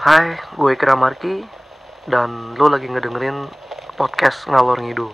Hai, gue Kira Marki dan lo lagi ngedengerin podcast Ngalor Ngidul.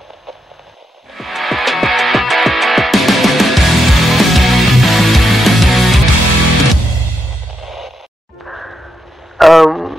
Em,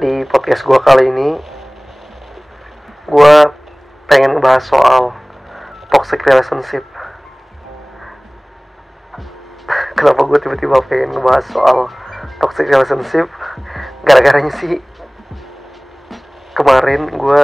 di podcast gue kali ini, gue pengen ngebahas soal toxic relationship. Kenapa gue tiba-tiba pengen ngebahas soal toxic relationship? Gara-garanya sih kemarin gue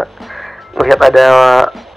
ngeliat ada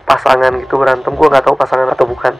pasangan gitu berantem gue nggak tahu pasangan atau bukan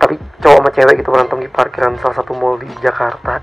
tapi cowok sama cewek gitu berantem di parkiran salah satu mall di Jakarta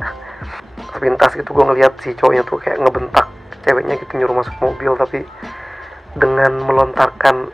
sepintas gitu gue ngeliat si cowoknya tuh kayak ngebentak ceweknya gitu nyuruh masuk mobil tapi dengan melontarkan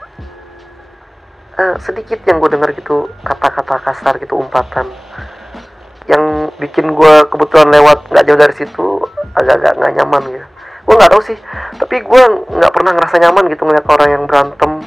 eh, sedikit yang gue dengar gitu kata-kata kasar gitu umpatan yang bikin gue kebetulan lewat nggak jauh dari situ agak-agak nggak nyaman gitu. Gue nggak tahu sih tapi gue nggak pernah ngerasa nyaman gitu ngeliat orang yang berantem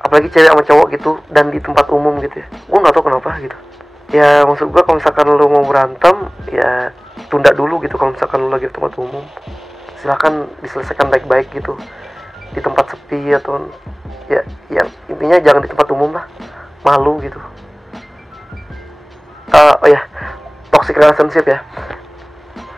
apalagi cewek sama cowok gitu dan di tempat umum gitu ya. Gue nggak tahu kenapa gitu. Ya maksud gue kalau misalkan lo mau berantem ya tunda dulu gitu kalau misalkan lo lagi di tempat umum. Silahkan diselesaikan baik-baik gitu di tempat sepi atau ya yang intinya jangan di tempat umum lah malu gitu. Eh, oh ya toxic relationship ya.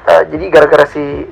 Eh, jadi gara-gara si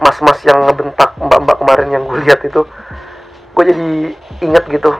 mas-mas yang ngebentak mbak-mbak kemarin yang gue lihat itu gue jadi inget gitu.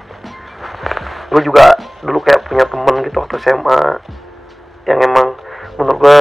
Gue juga dulu kayak punya temen gitu waktu SMA yang emang menurut gue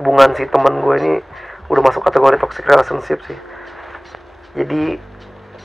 hubungan si temen gue ini udah masuk kategori toxic relationship sih. Jadi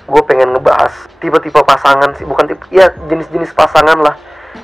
gue pengen ngebahas tipe-tipe pasangan sih bukan tipe ya jenis-jenis pasangan lah.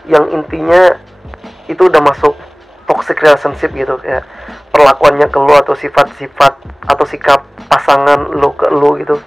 Yang intinya itu udah masuk toxic relationship gitu kayak perlakuannya ke lo atau sifat-sifat atau sikap pasangan lo ke lo gitu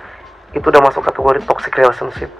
itu udah masuk kategori toxic relationship.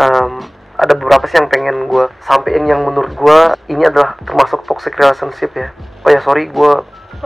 Em, ada beberapa sih yang pengen gue sampein yang menurut gue ini adalah termasuk toxic relationship ya. Oh ya sorry gue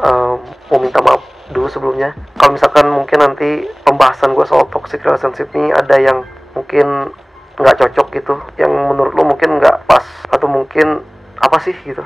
em, mau minta maaf dulu sebelumnya. Kalau misalkan mungkin nanti pembahasan gue soal toxic relationship ini ada yang mungkin nggak cocok gitu yang menurut lo mungkin nggak pas atau mungkin apa sih gitu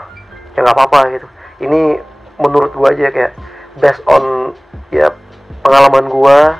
ya nggak apa-apa gitu. Ini menurut gua aja kayak based on ya pengalaman gua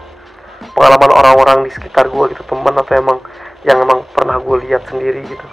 pengalaman orang-orang di sekitar gua gitu teman atau emang yang emang pernah gue lihat sendiri gitu.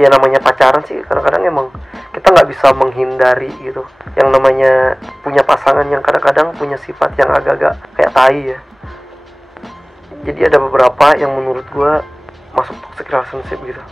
Ya namanya pacaran sih kadang-kadang emang kita nggak bisa menghindari gitu. Yang namanya punya pasangan yang kadang-kadang punya sifat yang agak-agak kayak tai ya. Jadi ada beberapa yang menurut gua masuk toxic relationship gitu.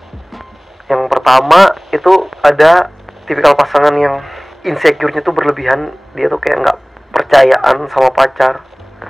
Yang pertama itu ada tipikal pasangan yang insecure-nya tuh berlebihan dia tuh kayak nggak percayaan sama pacar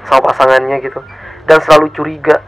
sama pasangannya gitu. Dan selalu curiga.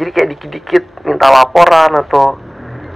Jadi kayak dikit-dikit minta laporan atau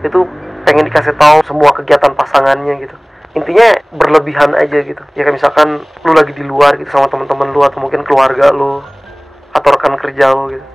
itu pengen dikasih tahu semua kegiatan pasangannya gitu. Intinya berlebihan aja gitu. Ya kayak misalkan lu lagi di luar gitu sama teman-teman lu atau mungkin keluarga lu atau rekan kerja lu gitu.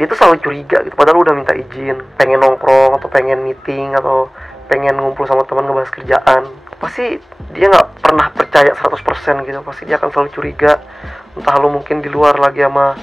Dia tuh selalu curiga gitu. Padahal lu udah minta izin pengen nongkrong atau pengen meeting atau pengen ngumpul sama teman ngebahas kerjaan pasti dia nggak pernah percaya 100% gitu. Pasti dia akan selalu curiga. Entah lu mungkin di luar lagi sama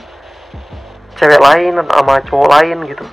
cewek lain atau sama cowok lain gitu.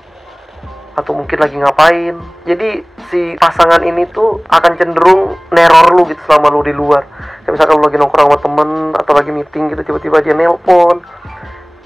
Atau mungkin lagi ngapain. Jadi si pasangan ini tuh akan cenderung neror lu gitu selama lu di luar. Kayak misalkan lu lagi nongkrong sama temen atau lagi meeting gitu tiba-tiba dia nelpon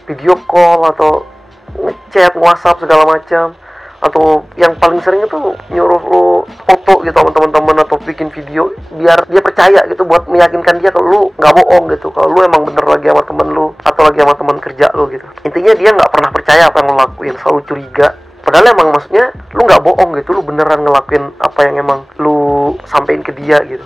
video call atau ngechat whatsapp segala macam atau yang paling sering itu nyuruh lu foto gitu sama teman-teman atau bikin video biar dia percaya gitu buat meyakinkan dia kalau lu nggak bohong gitu kalau lu emang bener lagi sama temen lu atau lagi sama teman kerja lu gitu. Intinya dia nggak pernah percaya apa yang lu lakuin selalu curiga. Padahal emang maksudnya lu nggak bohong gitu lu beneran ngelakuin apa yang emang lu sampein ke dia gitu.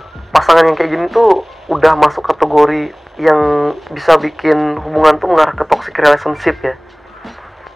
Pasangan yang kayak gini tuh udah masuk kategori yang bisa bikin hubungan tuh mengarah ke toxic relationship ya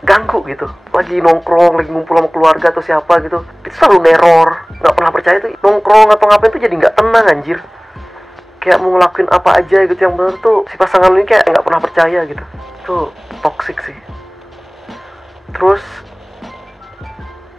ganggu gitu. Lagi nongkrong lagi ngumpul sama keluarga atau siapa gitu. Itu selalu neror. Nggak pernah percaya tuh nongkrong atau ngapain tuh jadi nggak tenang anjir. Kayak mau ngelakuin apa aja gitu. Yang bener tuh si pasangan lu ini kayak nggak pernah percaya gitu. Itu toxic sih. Terus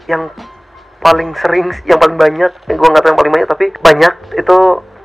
yang paling sering yang paling banyak yang gua nggak tahu yang paling banyak tapi banyak itu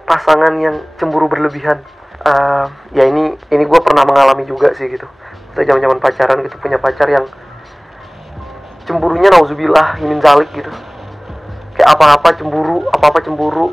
pasangan yang cemburu berlebihan. Eh, ya ini ini gue pernah mengalami juga sih gitu waktu zaman zaman pacaran gitu punya pacar yang cemburunya nauzubillah min zalik gitu. Kayak apa-apa cemburu apa-apa cemburu.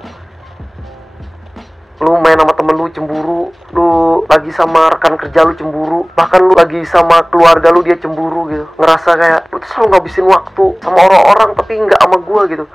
Lu main sama temen lu cemburu lu lagi sama rekan kerja lu cemburu bahkan lu lagi sama keluarga lu dia cemburu gitu. Ngerasa kayak lu tuh selalu ngabisin waktu sama orang-orang tapi nggak sama gua gitu.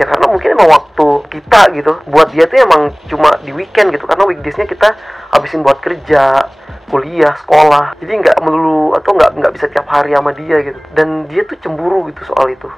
Ya karena mungkin emang waktu kita gitu. Buat dia tuh emang cuma di weekend gitu. Karena weekdaysnya kita habisin buat kerja kuliah sekolah. Jadi nggak melulu atau nggak nggak bisa tiap hari sama dia gitu. Dan dia tuh cemburu gitu soal itu.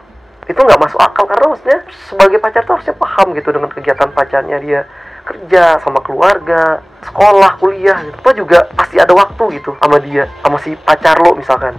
Itu nggak masuk akal karena maksudnya sebagai pacar tuh harusnya paham gitu dengan kegiatan pacarnya dia. Kerja sama keluarga sekolah kuliah lo juga pasti ada waktu gitu sama dia sama si pacar lo misalkan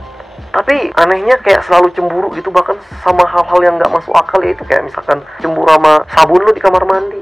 tapi anehnya kayak selalu cemburu gitu bahkan sama hal-hal yang nggak masuk akal ya itu kayak misalkan cemburu sama sabun lo di kamar mandi.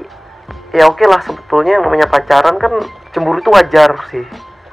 Ya oke lah sebetulnya yang namanya pacaran kan cemburu itu wajar sih.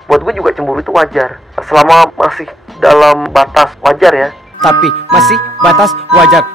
Buat gue juga cemburu itu wajar. Selama masih dalam batas wajar ya. Tapi masih batas wajar.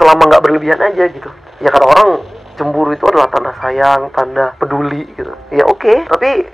selama nggak berlebihan aja gitu. Ya kata orang cemburu itu adalah tanda sayang tanda peduli gitu. Ya oke. Tapi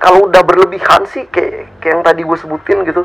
kalau udah berlebihan sih kayak kayak yang tadi gue sebutin gitu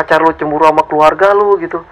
pacar lu cemburu sama keluarga lu gitu.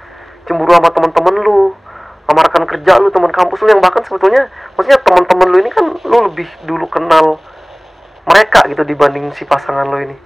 Cemburu sama teman-teman lu sama rekan kerja lu teman kampus lu yang bahkan sebetulnya maksudnya teman-teman lu ini kan lu lebih dulu kenal mereka gitu dibanding si pasangan lu ini.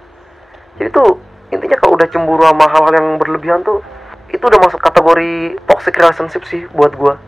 Jadi tuh intinya kalau udah cemburu sama hal-hal yang berlebihan tuh itu udah masuk kategori toxic relationship sih buat gua.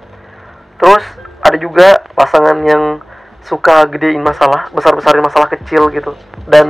Terus ada juga pasangan yang suka gedein masalah besar-besarin masalah kecil gitu dan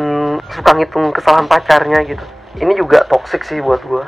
suka ngitung kesalahan pacarnya gitu ini juga toxic sih buat gua.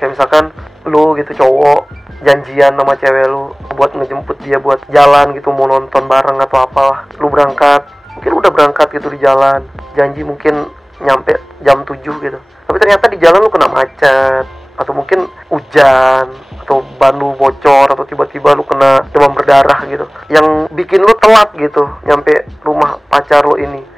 Kayak misalkan lu gitu cowok janjian sama cewek lu buat ngejemput dia buat jalan gitu mau nonton bareng atau apalah. Lu berangkat mungkin udah berangkat gitu di jalan. Janji mungkin nyampe jam 7 gitu. Tapi ternyata di jalan lu kena macet atau mungkin hujan atau ban lu bocor atau tiba-tiba lu kena demam berdarah gitu. Yang bikin lu telat gitu nyampe rumah pacar lu ini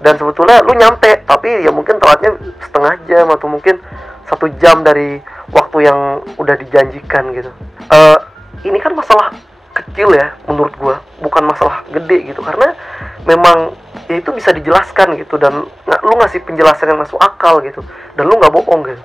dan sebetulnya lu nyampe tapi ya mungkin telatnya setengah jam atau mungkin satu jam dari waktu yang udah dijanjikan gitu. Eh ini kan masalah kecil ya menurut gua. Bukan masalah gede gitu karena memang ya itu bisa dijelaskan gitu dan nggak lu ngasih penjelasan yang masuk akal gitu dan lu nggak bohong gitu.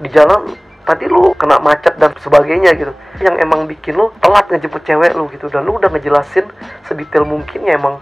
Di jalan tadi lu kena macet dan sebagainya gitu. Yang emang bikin lu telat ngejemput cewek lu gitu dan lu udah ngejelasin sedetail mungkin ya emang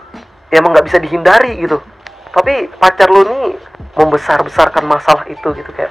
ya emang nggak bisa dihindari gitu tapi pacar lu nih membesar-besarkan masalah itu gitu kayak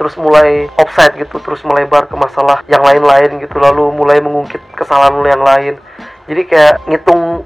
terus mulai offside gitu terus melebar ke masalah yang lain-lain gitu lalu mulai mengungkit kesalahan lu yang lain. Jadi kayak ngitung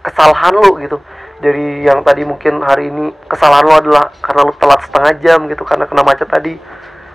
kesalahan lu gitu. Dari yang tadi mungkin hari ini kesalahan lu adalah karena lu telat setengah jam gitu karena kena macet tadi.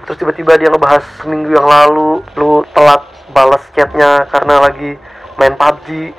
Terus tiba-tiba dia ngebahas seminggu yang lalu lu telat balas chatnya karena lagi main PUBG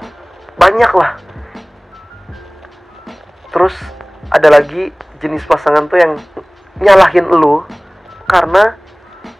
banyak lah. Terus ada lagi jenis pasangan tuh yang nyalahin lu karena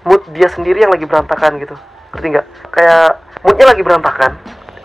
mood dia sendiri yang lagi berantakan gitu. Ngerti nggak? Kayak moodnya lagi berantakan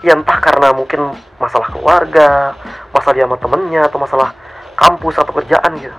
ya entah karena mungkin masalah keluarga masalah dia sama temennya atau masalah kampus atau kerjaan gitu.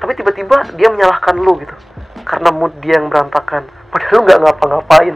Tapi tiba-tiba dia menyalahkan lu gitu karena mood dia yang berantakan. Padahal lu nggak ngapa-ngapain.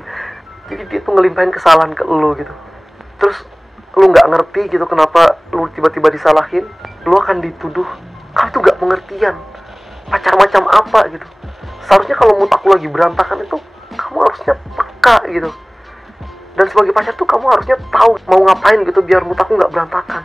Jadi dia tuh ngelimpahin kesalahan ke lu gitu. Terus lu nggak ngerti gitu kenapa lu tiba-tiba disalahin lu akan dituduh kamu tuh nggak pengertian pacar macam apa gitu. Seharusnya kalau mood aku lagi berantakan itu kamu harusnya peka gitu. Dan sebagai pacar tuh kamu harusnya tahu mau ngapain gitu biar mood aku nggak berantakan.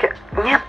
Kayak nyet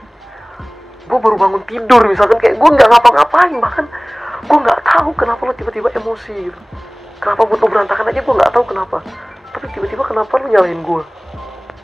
gue baru bangun tidur misalkan. Kayak gue nggak ngapa-ngapain bahkan gue nggak tahu kenapa lo tiba-tiba emosi gitu. Kenapa mood lo berantakan aja gue nggak tahu kenapa. Tapi tiba-tiba kenapa lo nyalahin gue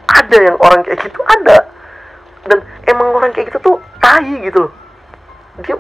ada yang orang kayak gitu ada dan emang orang kayak gitu tuh tai gitu loh. Dia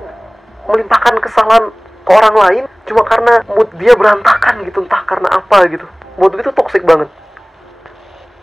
melimpahkan kesalahan ke orang lain cuma karena mood dia berantakan gitu entah karena apa gitu. Mood itu toxic banget.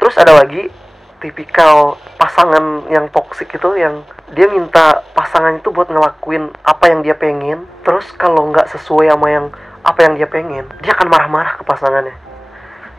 Terus ada lagi tipikal pasangan yang toxic itu yang dia minta pasangan itu buat ngelakuin apa yang dia pengen. Terus kalau nggak sesuai sama yang apa yang dia pengen dia akan marah-marah ke pasangannya.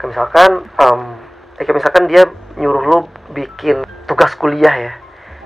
Kayak misalkan eh, kayak misalkan dia nyuruh lu bikin tugas kuliah ya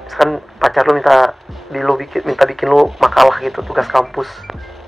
misalkan pacar lu minta di lu bikin minta bikin lu makalah gitu tugas kampus.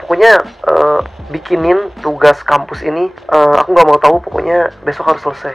Pokoknya eh, bikinin tugas kampus ini eh, aku nggak mau tahu pokoknya besok harus selesai.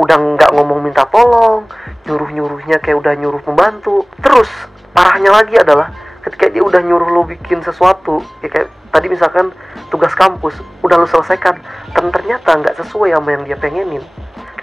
Udah nggak ngomong minta tolong nyuruh nyuruhnya kayak udah nyuruh pembantu terus parahnya lagi adalah ketika dia udah nyuruh lo bikin sesuatu ya kayak tadi misalkan tugas kampus udah lo selesaikan dan ternyata nggak sesuai sama yang dia pengenin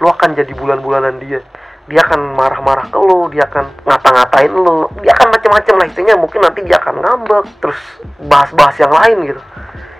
lo akan jadi bulan-bulanan dia dia akan marah-marah ke lu dia akan ngata-ngatain lu. Dia akan macam-macam lah istilahnya mungkin nanti dia akan ngambek terus bahas-bahas yang lain gitu.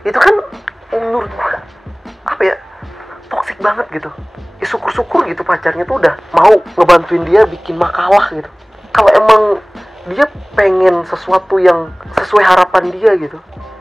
Itu kan menurut gua apa ya toksik banget gitu. Ya syukur-syukur gitu pacarnya tuh udah mau ngebantuin dia bikin makalah gitu. Kalau emang dia pengen sesuatu yang sesuai harapan dia gitu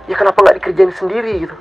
ya kenapa nggak dikerjain sendiri gitu?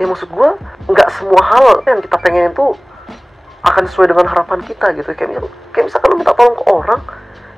Ya maksud gua nggak semua hal yang kita pengen itu akan sesuai dengan harapan kita gitu. Kayak misal, kayak misalkan lu minta tolong ke orang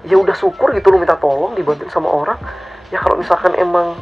ya udah syukur gitu lu minta tolong dibantuin sama orang. Ya kalau misalkan emang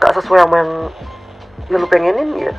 nggak sesuai sama yang ya lu pengenin ya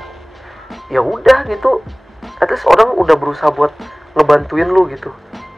ya udah gitu. At least orang udah berusaha buat ngebantuin lu gitu.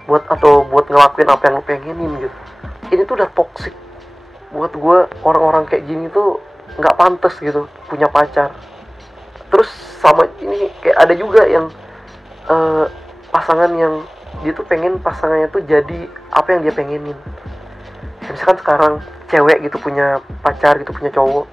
Buat atau buat ngelakuin apa yang lu pengenin gitu. Ini tuh udah toxic buat gue orang-orang kayak gini tuh nggak pantas gitu punya pacar. Terus sama ini kayak ada juga yang eh, pasangan yang dia tuh pengen pasangannya tuh jadi apa yang dia pengenin. Ya, misalkan sekarang cewek gitu punya pacar gitu punya cowok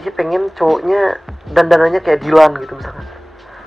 dia pengen cowoknya dandanannya kayak Dilan gitu misalkan.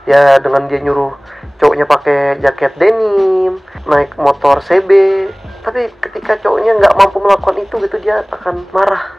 Ya dengan dia nyuruh cowoknya pakai jaket denim naik motor CB tapi ketika cowoknya nggak mampu melakukan itu gitu dia akan marah.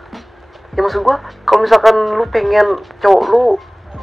Ya maksud gua kalau misalkan lu pengen cowok lu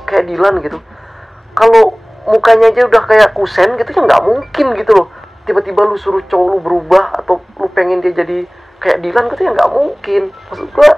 kayak Dilan gitu kalau mukanya aja udah kayak kusen gitu ya nggak mungkin gitu loh. Tiba-tiba lu suruh cowok lu berubah atau lu pengen dia jadi kayak Dilan gitu ya nggak mungkin. Maksud gua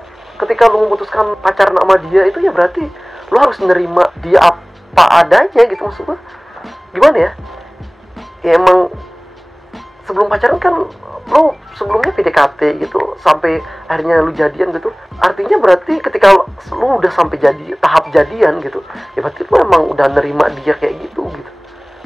ketika lu memutuskan pacaran sama dia itu ya berarti lu harus nerima dia apa adanya gitu maksud gua. Gimana ya? Ya emang sebelum pacaran kan lu sebelumnya PDKT gitu sampai akhirnya lu jadian gitu. Artinya berarti ketika lu udah sampai jadi tahap jadian gitu ya berarti lu emang udah nerima dia kayak gitu gitu.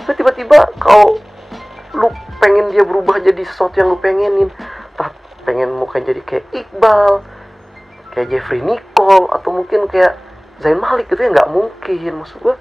Tapi tiba-tiba kalau lu pengen dia berubah jadi sesuatu yang lu pengenin entah pengen mukanya jadi kayak Iqbal kayak Jeffrey Nicole atau mungkin kayak Zain Malik gitu ya nggak mungkin. Maksud gua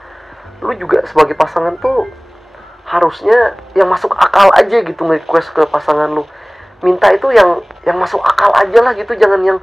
lu juga sebagai pasangan tuh harusnya yang masuk akal aja gitu nge-request ke pasangan lu. Minta itu yang yang masuk akal aja lah gitu jangan yang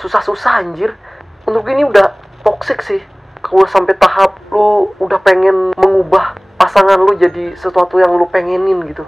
susah-susah anjir. Untuk ini udah toxic sih. Kalau sampai tahap lu udah pengen mengubah pasangan lu jadi sesuatu yang lu pengenin gitu.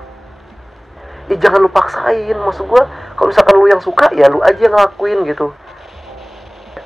Jangan lu paksain. Maksud gua kalau misalkan lu yang suka ya lu aja yang ngelakuin gitu.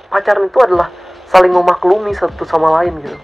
Pacaran itu adalah saling memaklumi satu sama lain gitu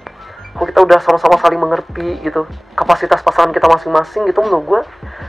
kalau kita udah sama-sama saling mengerti gitu kapasitas pasangan kita masing-masing gitu menurut gue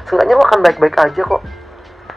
seenggaknya lo akan baik-baik aja kok.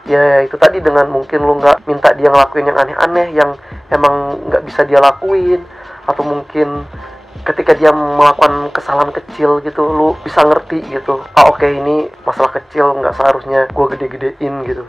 Ya itu tadi dengan mungkin lo nggak minta dia ngelakuin yang aneh-aneh yang emang nggak bisa dia lakuin atau mungkin ketika dia melakukan kesalahan kecil gitu lu bisa ngerti gitu ah oke ini masalah kecil nggak seharusnya gue gede-gedein gitu.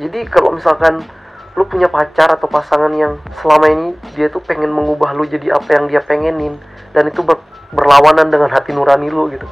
Jadi kalau misalkan lu punya pacar atau pasangan yang selama ini dia tuh pengen mengubah lu jadi apa yang dia pengenin dan itu ber- berlawanan dengan hati nurani lu gitu.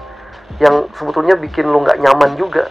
Yang sebetulnya bikin lu nggak nyaman juga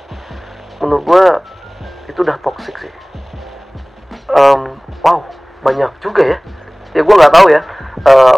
menurut gua itu udah toxic sih. Em, wow banyak juga ya. Ya gua nggak tahu ya. Eh,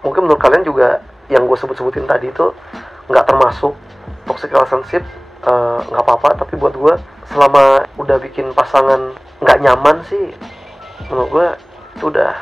mungkin menurut kalian juga yang gue sebut-sebutin tadi itu nggak termasuk toxic relationship eh, nggak apa-apa. Tapi buat gue selama udah bikin pasangan nggak nyaman sih. Menurut gue itu udah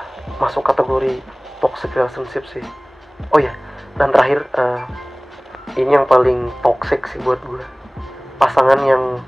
masuk kategori toxic relationship sih. Oh ya dan terakhir eh, ini yang paling toxic sih buat gue pasangan yang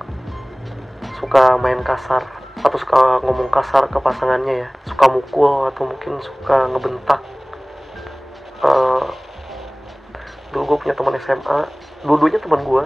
suka main kasar atau suka ngomong kasar ke pasangannya ya. Suka mukul atau mungkin suka ngebentak. Eh, dulu gue punya teman SMA dua-duanya teman gue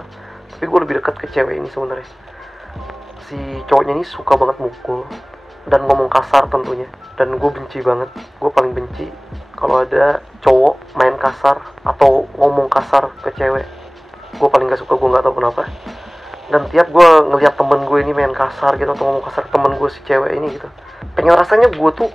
tapi gue lebih dekat ke cewek ini sebenarnya si cowoknya ini suka banget mukul dan ngomong kasar tentunya. Dan gue benci banget. Gue paling benci kalau ada cowok main kasar atau ngomong kasar ke cewek. Gue paling gak suka gue nggak tahu kenapa. Dan tiap gue ngelihat temen gue ini main kasar gitu atau ngomong kasar ke temen gue si cewek ini gitu pengen rasanya gue tuh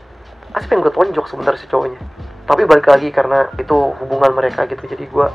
asli pengen gue tonjok sebenarnya si cowoknya. Tapi balik lagi karena itu hubungan mereka gitu. Jadi gue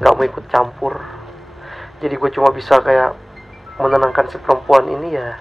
nggak mau ikut campur. Jadi gue cuma bisa kayak menenangkan si perempuan ini ya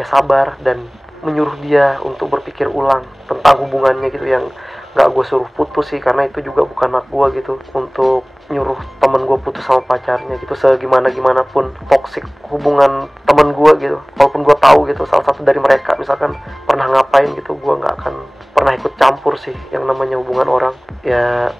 ya sabar dan menyuruh dia untuk berpikir ulang tentang hubungannya gitu. Yang nggak gue suruh putus sih karena itu juga bukan hak gue gitu untuk nyuruh temen gue putus sama pacarnya gitu segimana gimana pun toxic hubungan temen gue gitu. Walaupun gue tahu gitu salah satu dari mereka misalkan pernah ngapain gitu gue nggak akan pernah ikut campur sih yang namanya hubungan orang. Ya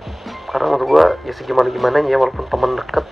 karena menurut gue ya segimana gimana ya walaupun temen deket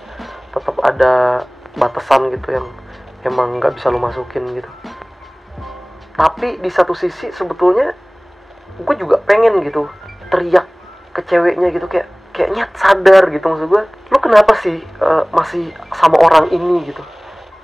tetap ada batasan gitu yang emang nggak bisa lo masukin gitu. Tapi di satu sisi sebetulnya gue juga pengen gitu teriak ke ceweknya gitu kayak kayaknya sadar gitu maksud gue lu kenapa sih uh, masih sama orang ini gitu?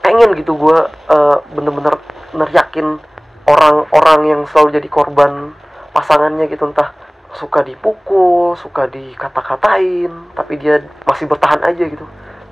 Pengen gitu gue uh, bener-bener neriakin orang-orang yang selalu jadi korban pasangannya gitu. Entah suka dipukul, suka dikata-katain, tapi dia masih bertahan aja gitu.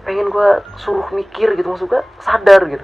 Pengen gue suruh mikir gitu, maksud gue sadar gitu.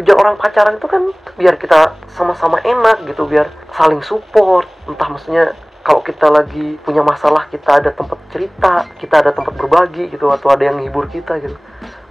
Tujuan orang pacaran itu kan biar kita sama-sama enak gitu, biar saling support. Entah maksudnya kalau kita lagi punya masalah kita ada tempat cerita, kita ada tempat berbagi gitu, atau ada yang hibur kita gitu.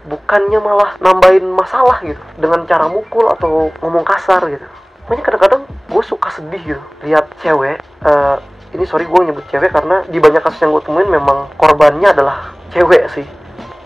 Bukannya malah nambahin masalah gitu dengan cara mukul atau ngomong kasar gitu. Makanya kadang-kadang gue suka sedih gitu lihat cewek uh, ini sorry gue nyebut cewek karena di banyak kasus yang gue temuin memang korbannya adalah cewek sih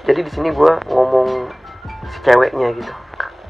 jadi di sini gue ngomong si ceweknya gitu.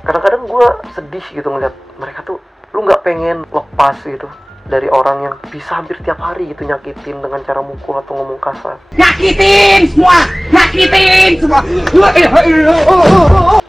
Kadang-kadang gue sedih gitu ngeliat mereka tuh lu nggak pengen lepas gitu dari orang yang bisa hampir tiap hari gitu nyakitin dengan cara mukul atau ngomong kasar. Nyakitin semua! Nyakitin semua!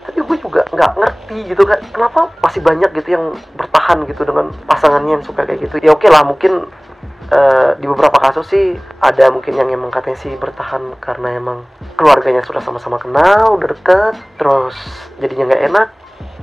Tapi gue juga nggak ngerti gitu kan kenapa masih banyak gitu yang bertahan gitu dengan pasangannya yang suka kayak gitu. Ya oke lah mungkin uh, di beberapa kasus sih ada mungkin yang emang katanya sih bertahan karena emang keluarganya sudah sama-sama kenal udah deket terus jadinya nggak enak.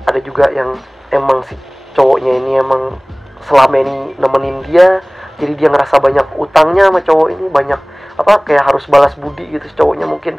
Ada juga yang emang si cowoknya ini emang selama ini nemenin dia jadi dia ngerasa banyak utangnya sama cowok ini banyak apa kayak harus balas budi gitu si cowoknya mungkin.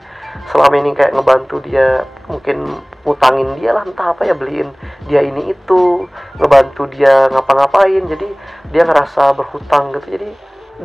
Selama ini kayak ngebantu dia mungkin utangin dia lah entah apa ya beliin dia ini itu ngebantu dia ngapa-ngapain jadi dia ngerasa berhutang gitu. Jadi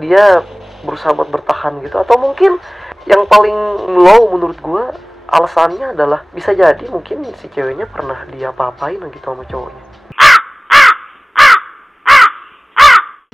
dia berusaha buat bertahan gitu. Atau mungkin yang paling low menurut gue alasannya adalah bisa jadi mungkin si ceweknya pernah dia apa-apain gitu sama cowoknya.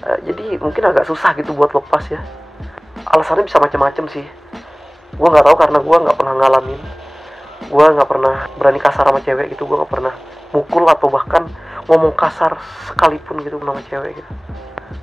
Uh, jadi mungkin agak susah gitu buat lepas ya. Alasannya bisa macam-macam sih. Gue nggak tahu karena gue nggak pernah ngalamin gue nggak pernah berani kasar sama cewek gitu. Gue nggak pernah mukul atau bahkan ngomong kasar sekalipun gitu sama cewek gitu.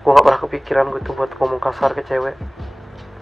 Gue nggak pernah kepikiran gue tuh buat ngomong kasar ke cewek.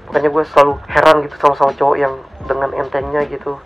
Makanya gue selalu heran gitu sama sama cowok yang dengan entengnya gitu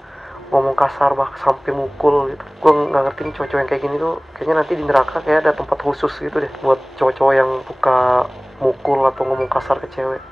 ngomong kasar bah sampai mukul gitu. Gue nggak ngerti nih cowok-cowok yang kayak gini tuh kayaknya nanti di neraka kayak ada tempat khusus gitu deh buat cowok-cowok yang suka mukul atau ngomong kasar ke cewek.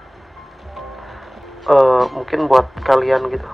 Uh, mungkin buat kalian gitu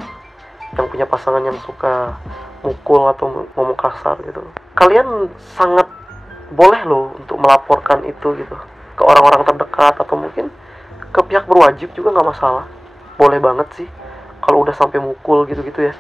yang punya pasangan yang suka mukul atau ngomong kasar gitu. Kalian sangat boleh loh untuk melaporkan itu gitu ke orang-orang terdekat atau mungkin ke pihak berwajib juga nggak masalah. Boleh banget sih kalau udah sampai mukul gitu-gitu ya.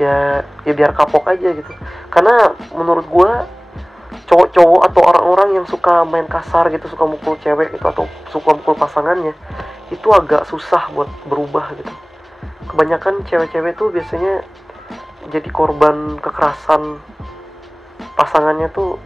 Ya ya biar kapok aja gitu. Karena menurut gue cowok-cowok atau orang-orang yang suka main kasar gitu suka mukul cewek gitu atau suka mukul pasangannya itu agak susah buat berubah gitu kebanyakan cewek-cewek tuh biasanya jadi korban kekerasan pasangannya tuh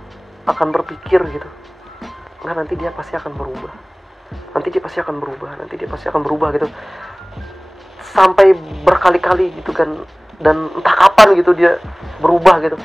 akan berpikir gitu. Nggak nanti dia pasti akan berubah. Nanti dia pasti akan berubah nanti dia pasti akan berubah gitu. Sampai berkali-kali gitu kan dan entah kapan gitu dia berubah gitu.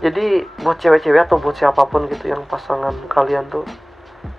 Jadi buat cewek-cewek atau buat siapa pun gitu yang pasangan kalian tuh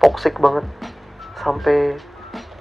toxic banget sampai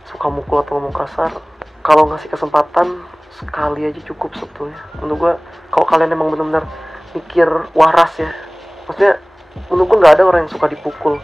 suka mukul atau ngomong kasar kalau ngasih kesempatan sekali aja cukup sebetulnya. Menurut gue kalau kalian emang benar-benar mikir waras ya maksudnya menurut gue nggak ada orang yang suka dipukul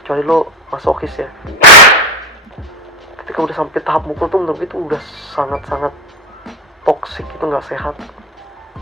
kecuali lo masokis ya. Ketika udah sampai tahap mukul tuh menurut gue itu udah sangat-sangat toksik itu nggak sehat.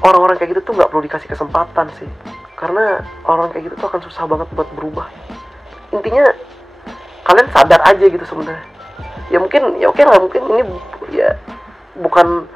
Orang-orang kayak gitu tuh nggak perlu dikasih kesempatan sih karena orang kayak gitu tuh akan susah banget buat berubah. Intinya kalian sadar aja gitu sebenarnya ya mungkin ya oke lah mungkin ini ya bukan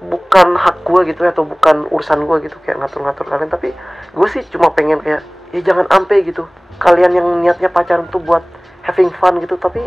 bukan hak gue gitu ya atau bukan urusan gue gitu kayak ngatur-ngatur kalian. Tapi gue sih cuma pengen kayak ya jangan ampe gitu. Kalian yang niatnya pacaran tuh buat having fun gitu tapi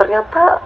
ternyata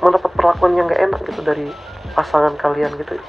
mendapat perlakuan yang gak enak gitu dari pasangan kalian gitu.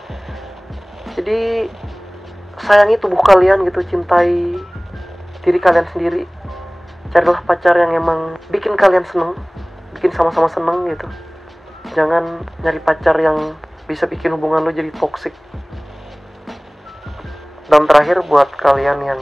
Jadi sayangi tubuh kalian gitu cintai diri kalian sendiri. Carilah pacar yang emang bikin kalian seneng bikin sama-sama seneng gitu. Jangan nyari pacar yang bisa bikin hubungan lo jadi toxic. Dan terakhir buat kalian yang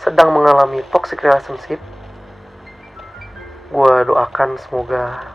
sedang mengalami toxic relationship gue doakan semoga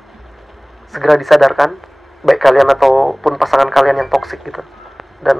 segera disadarkan baik kalian ataupun pasangan kalian yang toxic gitu. Dan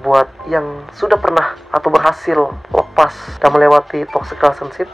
buat yang sudah pernah atau berhasil lepas dan melewati toxic relationship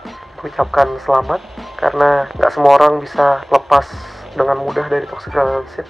ucapkan selamat karena nggak semua orang bisa lepas dengan mudah dari toxic relationship.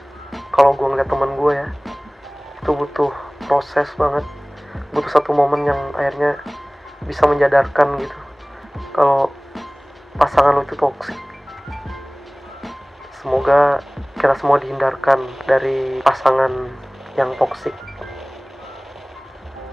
Kalau gue ngeliat teman gue ya itu butuh proses banget. Butuh satu momen yang akhirnya bisa menjadarkan gitu. Kalau pasangan lo itu toxic semoga kita semua dihindarkan dari pasangan yang toksik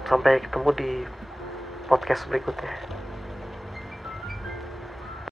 sampai ketemu di podcast berikutnya